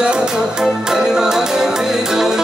जाता तेरे वादे पे जाऊं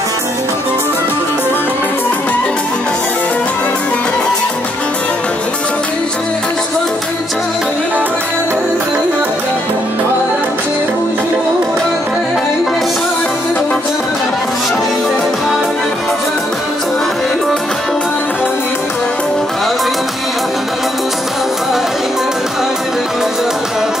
محمد مصطفى إلى الحاج الجزاء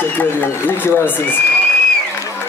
Teşekkür ediyorum. İyi ki varsınız.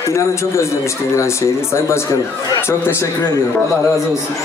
İnanın çok özlemiştim İran şehri. Sayın Başkanım çok teşekkür ediyorum. Allah razı olsun.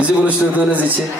Bizi buluşturduğunuz için.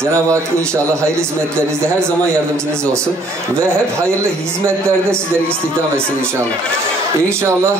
Cenab-ı Hak inşallah hayırlı hizmetlerinizde her zaman yardımcınız olsun. Ve hep hayırlı hizmetlerde sizleri istihdam etsin inşallah. İnşallah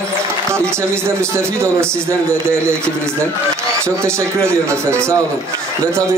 ilçemizde müstefid olur sizden ve değerli ekibinizden. Çok teşekkür ediyorum efendim. Sağ olun. Ve tabii